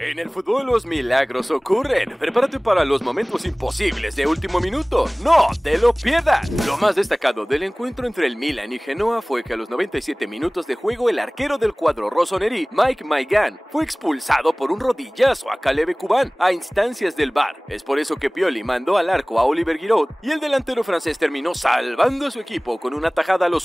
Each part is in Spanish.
En el fútbol los milagros ocurren. Prepárate para los momentos imposibles de último minuto. No te lo pierdas. Lo más destacado del encuentro entre el Milan y Genoa fue que a los 97 minutos de juego el arquero del cuadro rossoneri, Mike Maigan, fue expulsado por un rodillazo a Caleb Cuban a instancias del VAR. Es por eso que Pioli mandó al arco a Oliver Giroud y el delantero francés terminó salvando a su equipo con una tajada a los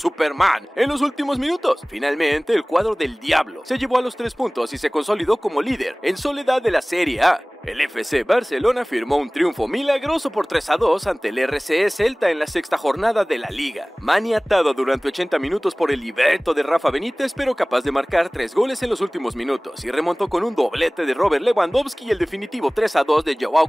Superman en los últimos minutos. Finalmente, el cuadro del Diablo se llevó a los tres puntos y se consolidó como líder en soledad de la Serie A. El FC Barcelona firmó un triunfo milagroso por 3 a 2 ante el RCE Celta en la sexta jornada de la liga. Maniatado durante 80 minutos por el liberto de Rafa Benítez, pero capaz de marcar 3 goles en los últimos minutos y remontó con un doblete de Robert Lewandowski y el definitivo 3 a 2 de Joao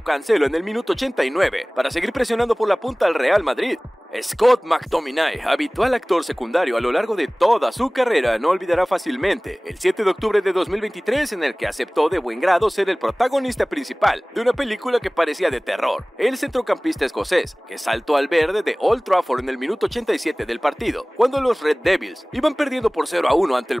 Cancelo en el minuto 89 para seguir presionando por la punta al Real Madrid. Scott McTominay, habitual actor secundario a lo largo de toda su carrera, no olvidará fácilmente el 7 de octubre de 2023 en el que aceptó de buen grado ser el protagonista principal de una película que parecía de terror. El centrocampista escocés, que saltó al verde de Old Trafford en el minuto 87 del partido, cuando los Red Devils iban perdiendo por 0 a 1 ante el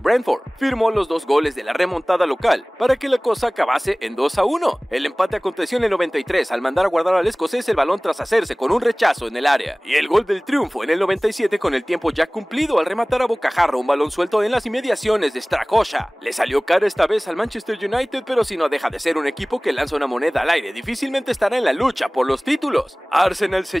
Brentford, firmó los dos goles de la remontada local para que la cosa acabase en 2 a 1. El empate aconteció en el 93 al mandar a guardar al escocés el balón tras hacerse con un rechazo en el área, y el gol del triunfo en el 97 con el tiempo ya cumplido al rematar a bocajarro un balón suelto en las inmediaciones de Strakosha. Le salió caro esta vez al Manchester United, pero si no deja de ser un equipo que lanza una moneda al aire, difícilmente estará en la lucha por los títulos. Arsenal se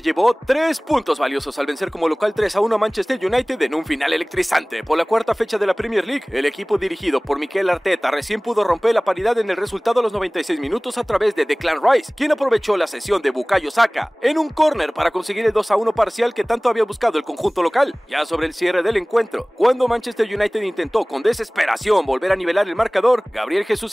llevó tres puntos valiosos al vencer como local 3 a 1 a Manchester United en un final electrizante. Por la cuarta fecha de la Premier League, el equipo dirigido por Mikel Arteta recién pudo romper la paridad en el resultado a los 96 minutos a través de Declan Rice, quien aprovechó la sesión de Bukayo Saka en un córner para conseguir el 2 a 1 parcial que tanto había buscado el conjunto local. Ya sobre el cierre del encuentro, cuando Manchester United intentó con desesperación volver a nivelar el marcador, Gabriel Jesús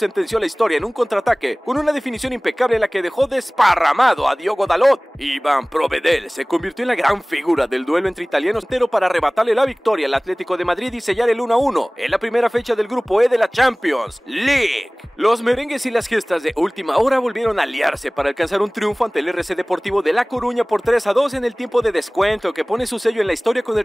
sentenció la historia en un contraataque con una definición impecable en la que dejó desparramado a Diogo Dalot. Iván Provedel se convirtió en la gran figura del duelo entre italianos entero para arrebatarle la victoria al Atlético de Madrid y sellar el 1 a 1 en la primera fecha del grupo E de la Champions League. Los merengues y las gestas de última hora volvieron a aliarse para alcanzar un triunfo ante el RC Deportivo de La Coruña por 3 a 2 en el tiempo de descuento que pone su sello en la historia con el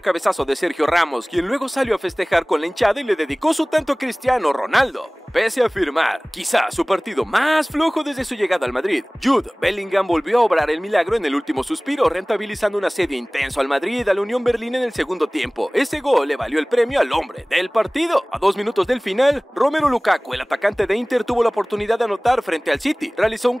cabezazo de Sergio Ramos, quien luego salió a festejar con la hinchada y le dedicó su tanto a Cristiano Ronaldo. Pese a afirmar, quizá su partido más flojo desde su llegada al Madrid, Jude Bellingham volvió a obrar el milagro en el último suspiro, rentabilizando un asedio intenso al Madrid a la Unión Berlín en el segundo tiempo. Ese gol le valió el premio al hombre del partido. A dos minutos del final, Romero Lukaku, el atacante de Inter, tuvo la oportunidad de anotar frente al City. Realizó un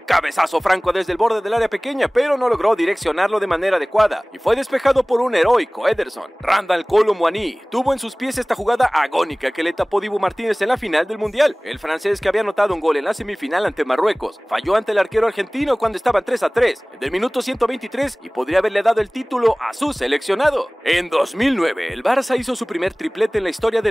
cabezazo franco desde el borde del área pequeña, pero no logró direccionarlo de manera adecuada y fue despejado por un heroico Ederson. Randall Colomwani tuvo en sus pies esta jugada agónica que le tapó Dibu Martínez en la final del Mundial. El francés que había anotado un gol en la semifinal ante Marruecos falló ante el arquero argentino cuando estaban 3 a 3 del minuto 123 y podría haberle dado el título a su seleccionado. En 2009, el Barça hizo su primer triplete en la historia de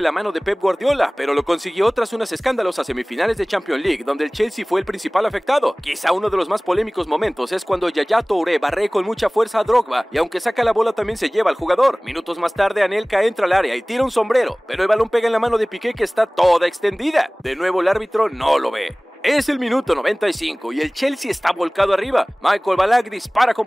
la mano de Pep Guardiola, pero lo consiguió tras unas escandalosas semifinales de Champions League donde el Chelsea fue el principal afectado. Quizá uno de los más polémicos momentos es cuando Yaya Touré barre con mucha fuerza a Drogba y aunque saca la bola también se lleva al jugador. Minutos más tarde Anelka entra al área y tira un sombrero, pero el balón pega en la mano de Piqué que está toda extendida. De nuevo el árbitro no lo ve. Es el minuto 95 y el Chelsea está volcado arriba. Michael Ballack dispara con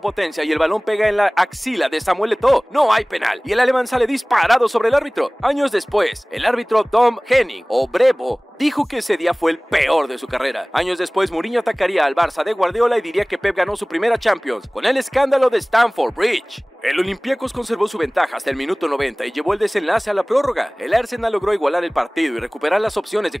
potencia y el balón pega en la axila de Samuel Eto'o. No hay penal y el alemán sale disparado sobre el árbitro. Años después, el árbitro Tom Henning o Brevo dijo que ese día fue el peor de su carrera. Años después, Mourinho atacaría al Barça de Guardiola y diría que Pep ganó su primera Champions con el escándalo de Stamford Bridge. El Olympiacos conservó su ventaja hasta el minuto 90 y llevó el desenlace a la prórroga. El Arsenal logró igualar el partido y recuperar las opciones de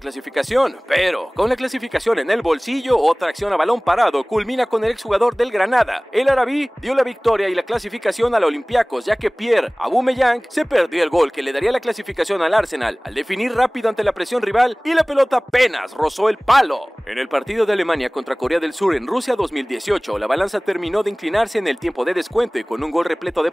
clasificación, pero con la clasificación en el bolsillo, otra acción a balón parado culmina con el exjugador del Granada. El Arabí dio la victoria y la clasificación al Olympiacos, ya que Pierre Aubameyang se perdió el gol que le daría la clasificación al Arsenal al definir rápido ante la presión rival y la pelota apenas rozó el palo. En el partido de Alemania contra Corea del Sur en Rusia 2018, la balanza terminó de inclinarse en el tiempo de descuento y con un gol repleto de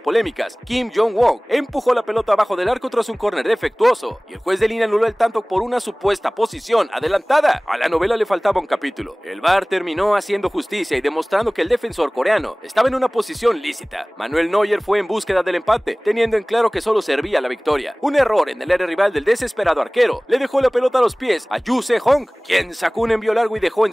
polémicas. Kim Jong-won empujó la pelota abajo del arco tras un córner defectuoso y el juez de línea anuló el tanto por una supuesta posición adelantada. A la novela le faltaba un capítulo. El VAR terminó haciendo justicia y demostrando que el defensor coreano estaba en una posición lícita. Manuel Neuer fue en búsqueda del empate, teniendo en claro que solo servía la victoria. Un error en el área rival del desesperado arquero le dejó la pelota a los pies a Yu Se-hong, quien sacó un envío largo y dejó en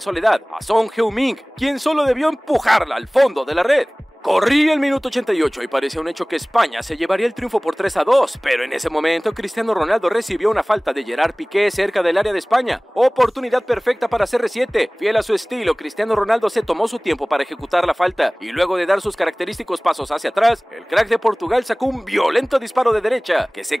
soledad a Song Heung-min, quien solo debió empujarla al fondo de la red. Corría el minuto 88 y parecía un hecho que España se llevaría el triunfo por 3 a 2, pero en ese momento Cristiano Ronaldo recibió una falta de Gerard Piqué cerca del área de España. Oportunidad perfecta para CR7. Fiel a su estilo, Cristiano Ronaldo se tomó su tiempo para ejecutar la falta y luego de dar sus característicos pasos hacia atrás, el crack de Portugal sacó un violento disparo de derecha que se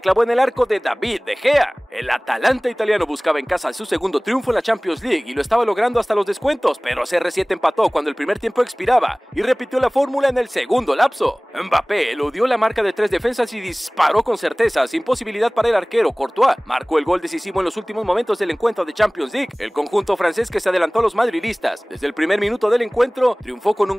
clavó en el arco de David De Gea. El Atalanta italiano buscaba en casa su segundo triunfo en la Champions League y lo estaba logrando hasta los descuentos, pero CR7 empató cuando el primer tiempo expiraba y repitió la fórmula en el segundo lapso. Mbappé eludió la marca de tres defensas y disparó con certeza, sin posibilidad para el arquero Courtois. Marcó el gol decisivo en los últimos momentos del encuentro de Champions League. El conjunto francés que se adelantó a los madridistas desde el primer minuto del encuentro triunfó con un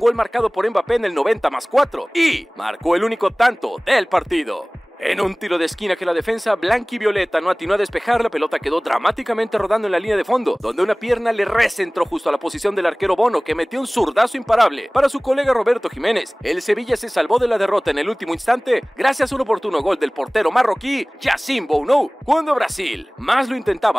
gol marcado por Mbappé en el 90 más 4 y marcó el único tanto del partido. En un tiro de esquina que la defensa blanquivioleta no atinó a despejar, la pelota quedó dramáticamente rodando en la línea de fondo, donde una pierna le recentró justo a la posición del arquero Bono, que metió un zurdazo imparable para su colega Roberto Jiménez. El Sevilla se salvó de la derrota en el último instante gracias a un oportuno gol del portero marroquí Yacine Bounou. Cuando Brasil más lo intentaba,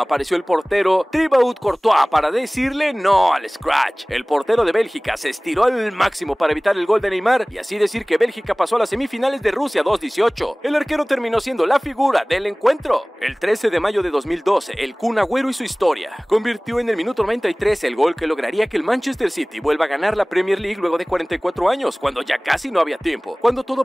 apareció el portero Thibaut Courtois para decirle no al scratch. El portero de Bélgica se estiró al máximo para evitar el gol de Neymar y así decir que Bélgica pasó a las semifinales de Rusia 2-18. El arquero terminó siendo la figura del encuentro. El 13 de mayo de 2012, el Kun Agüero y su historia convirtió en el minuto 93 el gol que lograría que el Manchester City vuelva a ganar la Premier League luego de 44 años, cuando ya casi no había tiempo. Cuando todo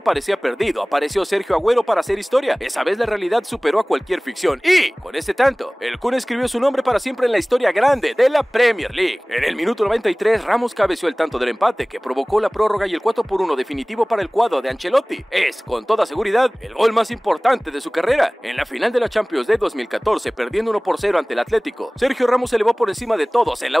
parecía perdido, apareció Sergio Agüero para hacer historia. Esa vez la realidad superó a cualquier ficción y, con este tanto, el Kun escribió su nombre para siempre en la historia grande de la Premier League. En el minuto 93, Ramos cabeció el tanto del empate que provocó la prórroga y el 4 por 1 definitivo para el cuadro de Ancelotti. Es, con toda seguridad, el gol más más importante de su carrera. En la final de la Champions de 2014, perdiendo 1 por 0 ante el Atlético, Sergio Ramos se elevó por encima de todos en la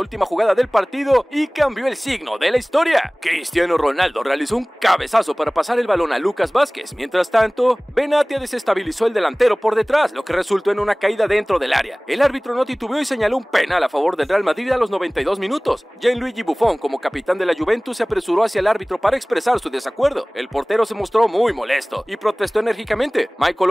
última jugada del partido y cambió el signo de la historia. Cristiano Ronaldo realizó un cabezazo para pasar el balón a Lucas Vázquez. Mientras tanto, Benatia desestabilizó el delantero por detrás, lo que resultó en una caída dentro del área. El árbitro no titubeó y señaló un penal a favor del Real Madrid a los 92 minutos. Gianluigi Buffon, como capitán de la Juventus, se apresuró hacia el árbitro para expresar su desacuerdo. El portero se mostró muy molesto y protestó enérgicamente Michael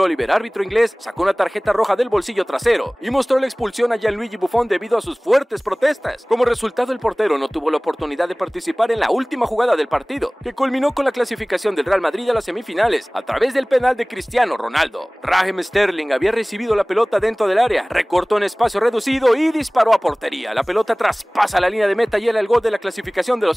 Oliver, árbitro inglés, sacó una tarjeta roja del bolsillo trasero y mostró la expulsión a Gianluigi Buffon debido a sus fuertes protestas. Como resultado, el portero no tuvo la oportunidad de participar en la última jugada del partido, que culminó con la clasificación del Real Madrid a las semifinales a través del penal de Cristiano Ronaldo. Raheem Sterling había recibido la pelota dentro del área, recortó en espacio reducido y disparó a portería. La pelota traspasa la línea de meta y era el gol de la clasificación de los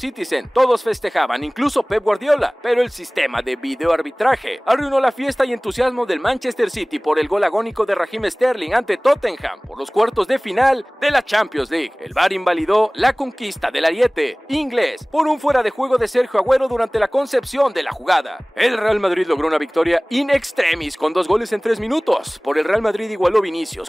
Citizen. Todos festejaban, incluso Pep Guardiola, pero el sistema de video arbitraje arruinó la fiesta y entusiasmo del Manchester City por el gol agónico de Raheem Sterling ante Tottenham por los cuartos de final de la Champions League. El VAR invalidó la conquista del ariete inglés por un fuera de juego de Sergio Agüero durante la concepción de la jugada. El Real Madrid logró una victoria in extremis con dos goles en tres minutos. Por el Real Madrid igualó Vinicius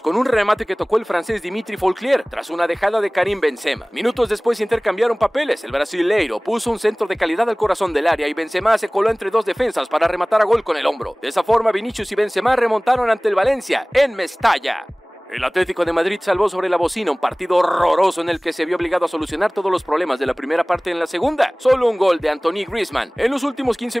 con un remate que tocó el francés Dimitri Folclier tras una dejada de Karim Benzema. Minutos después intercambiaron papeles. El brasileiro puso un centro de calidad al corazón del área y Benzema se coló entre dos defensas para rematar a gol con el hombro. De esa forma Vinicius y Benzema remontaron ante el Valencia en Mestalla. El Atlético de Madrid salvó sobre la bocina un partido horroroso en el que se vio obligado a solucionar todos los problemas de la primera parte en la segunda. Solo un gol de Anthony Griezmann en los últimos 15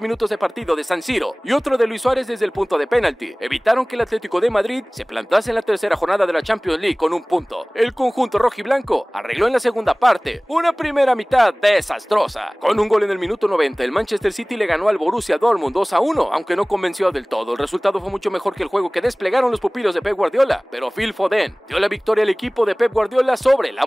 minutos de partido de San Siro y otro de Luis Suárez desde el punto de penalti evitaron que el Atlético de Madrid se plantase en la tercera jornada de la Champions League con un punto. El conjunto rojiblanco arregló en la segunda parte una primera mitad desastrosa. Con un gol en el minuto 90, el Manchester City le ganó al Borussia Dortmund 2 a 1, aunque no convenció del todo. El resultado fue mucho mejor que el juego que desplegaron los pupilos de Pep Guardiola, pero Phil Foden dio la victoria al equipo de Pep Guardiola sobre la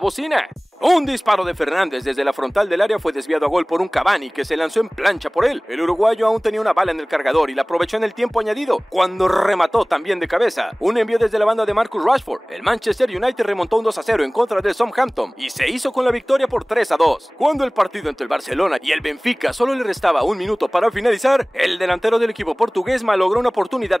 bocina. Un disparo de Fernández desde la frontal del área fue desviado a gol por un Cavani que se lanzó en plancha por él. El uruguayo aún tenía una bala en el cargador y la aprovechó en el tiempo añadido cuando remató también de cabeza. Un envío desde la banda de Marcus Rashford. El Manchester United remontó un 2 a 0 en contra del Southampton y se hizo con la victoria por 3 a 2. Cuando el partido entre el Barcelona y el Benfica solo le restaba un minuto para finalizar, el delantero del equipo portugués malogró una oportunidad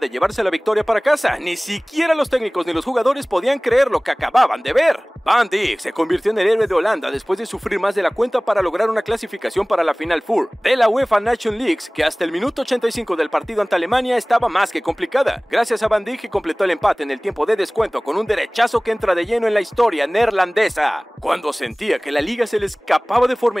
de llevarse la victoria para casa. Ni siquiera los técnicos ni los jugadores podían creer lo que acababan de ver. Van Dijk se convirtió en el héroe de Holanda después de sufrir más de la cuenta para lograr una clasificación para la Final Four de la UEFA Nation Leagues, que hasta el minuto 85 del partido ante Alemania estaba más que complicada. Gracias a Van Dijk que completó el empate en el tiempo de descuento con un derechazo que entra de lleno en la historia neerlandesa. Cuando sentía que la liga se le escapaba de forma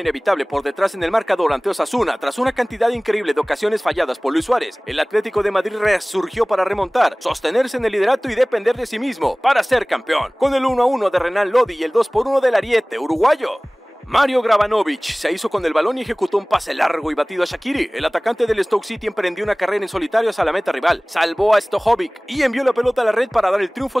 inevitable por detrás en el marcador ante Osasuna tras una cantidad increíble de ocasiones falladas por Luis Suárez, el Atlético de Madrid resurgió para remontar, sostenerse en el liderato y depender de sí mismo para ser campeón. Con el 1 a 1 Lodi y el 2 por 1 del Ariete uruguayo. Mario Gravanovich se hizo con el balón y ejecutó un pase largo y batido a Shakiri. El atacante del Stoke City emprendió una carrera en solitario hacia la meta rival, salvó a Stojovic y envió la pelota a la red para dar el triunfo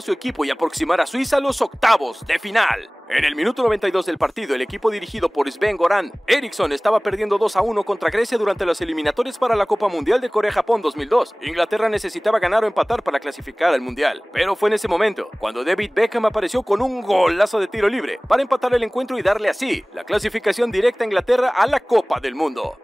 a su equipo y aproximar a Suiza a los octavos de final. En el minuto 92 del partido, el equipo dirigido por Sven Goran Eriksson estaba perdiendo 2 a 1 contra Grecia durante las eliminatorias para la Copa Mundial de Corea-Japón 2002. Inglaterra necesitaba ganar o empatar para clasificar al Mundial. Pero fue en ese momento cuando David Beckham apareció con un golazo de tiro libre para empatar el encuentro y darle así la clasificación directa a Inglaterra a la Copa del Mundo.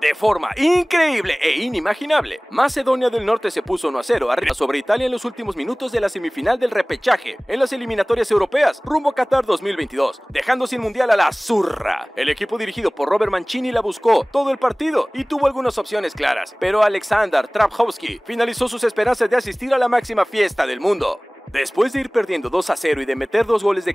De forma increíble e inimaginable, Macedonia del Norte se puso 1 a 0 arriba sobre Italia en los últimos minutos de la semifinal del repechaje en las eliminatorias europeas rumbo a Qatar 2022, dejando sin mundial a la Zurra. El equipo dirigido por Robert Mancini la buscó todo el partido y tuvo algunas opciones claras, pero Alexander Trapkowski finalizó sus esperanzas de asistir a la máxima fiesta del mundo. Después de ir perdiendo 2 a 0 y de meter dos goles de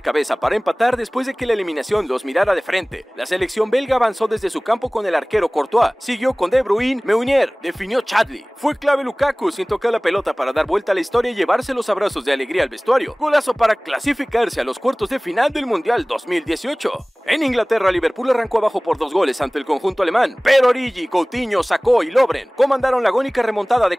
cabeza para empatar después de que la eliminación los mirara de frente, la selección belga avanzó desde su campo con el arquero Courtois, siguió con De Bruyne, Meunier, definió Chadley. Fue clave Lukaku sin tocar la pelota para dar vuelta a la historia y llevarse los abrazos de alegría al vestuario. Golazo para clasificarse a los cuartos de final del Mundial 2018. En Inglaterra, Liverpool arrancó abajo por dos goles ante el conjunto alemán, pero Origi, Coutinho, Sacó y Lobren comandaron la agónica remontada de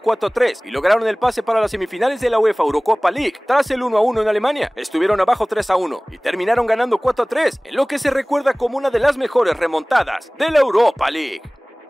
4 a 3 y lograron el pase para las semifinales de la UEFA Eurocopa League tras el 1 a 1 en Alemania. Estuvieron abajo 3 a 1 y terminaron ganando 4 a 3, en lo que se recuerda como una de las mejores remontadas de la Europa League.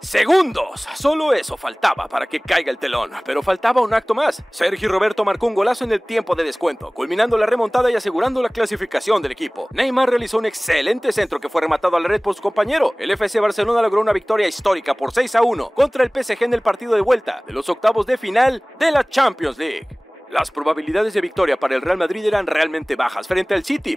Segundos, solo eso faltaba para que caiga el telón, pero faltaba un acto más. Sergio Roberto marcó un golazo en el tiempo de descuento, culminando la remontada y asegurando la clasificación del equipo. Neymar realizó un excelente centro que fue rematado a la red por su compañero. El FC Barcelona logró una victoria histórica por 6 a 1 contra el PSG en el partido de vuelta de los octavos de final de la Champions League. Las probabilidades de victoria para el Real Madrid eran realmente bajas frente al City,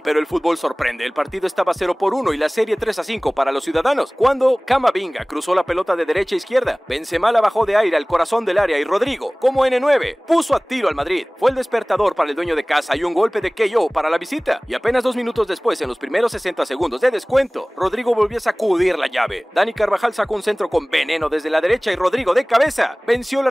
pero el fútbol sorprende. El partido estaba 0 por 1 y la serie 3 a 5 para los ciudadanos. Cuando Camavinga cruzó la pelota de derecha a izquierda, Benzema la bajó de aire al corazón del área y Rodrigo, como N9, puso a tiro al Madrid. Fue el despertador para el dueño de casa y un golpe de KO para la visita. Y apenas dos minutos después, en los primeros 60 segundos de descuento, Rodrigo volvió a sacudir la llave. Dani Carvajal sacó un centro con veneno desde la derecha y Rodrigo de cabeza venció la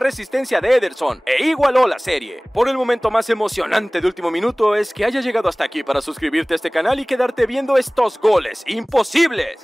resistencia de Ederson e igualó la serie. Por el momento más emocionante de último minuto es que hayas llegado hasta aquí para suscribirte a este canal y quedarte viendo estos goles imposibles.